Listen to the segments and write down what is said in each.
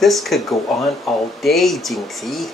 this could go on all day, Jinxie.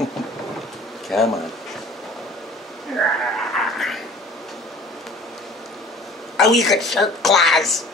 Come on. Oh, you could shirt claws.